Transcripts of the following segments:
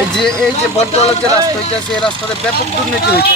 এই যে এই যে বটতলার যে রাস্তা হইতেছে এই রাস্তাতে ব্যাপক দুর্নীতি হইতেছে।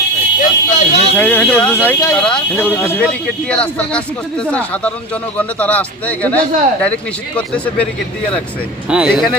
করতেছে সাধারণ জনগণে তারা আসতে এখানে ডাইরেক্ট নিষিদ্ধ করতেছে ব্যারিকেড দিয়ে রাখছে। হ্যাঁ, এখানে।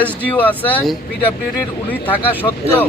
এসডিও আছে পিডব্লিউডির উনি থাকা সত্ত্বেও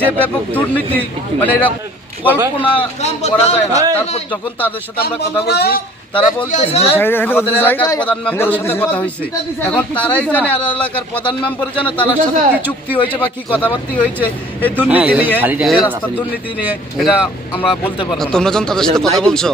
যে ব্যাপক দুর্নীতি মানে এটা কল্পনা করা যায় না। তারপর যখন তাদের সাথে আমরা কথা বলছি তারা বলতেছে আমাদের এলাকার প্রধান মেম্বারের সাথে কথা হয়েছে। এখন তারাই জানে আর এলাকার প্রধান মেম্বার জানে তার সাথে কি চুক্তি হয়েছে বা কি কথাবার্তা হয়েছে এই দুর্নীতি হ্যাঁ, নিয়ে এই রাস্তার দুর্নীতি নিয়ে এটা আমরা বলতে পারব তোমরা যখন তাদের সাথে কথা বলছো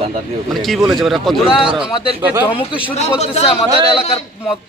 মানে কি বলেছে ওরা? কত আমাদেরকে ধমকেশ্বরী বলতেছে আমাদের এলাকার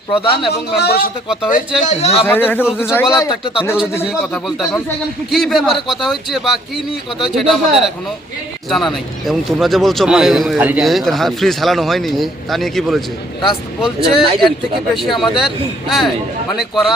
প্রধান এবং মেম্বারের সাথে কথা হয়েছে। আমাদের কিছু বলার থাকলে তাদের সাথে গিয়ে কথা বলতে এখন কি ব্যাপারে কথা হয়েছে বা কি নিয়ে কথা হয়েছে এটা আমাদের এখনও জানা নাই। এবং তোমরা যে বলছো মানে হ্যাঁ, জায়গা। ফ্রিজ হালানো হয়নি তা নিয়ে কি বলেছে? রাস্তা বলছে এর থেকে বেশি আমাদের হ্যাঁ মানে করা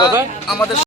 আমাদের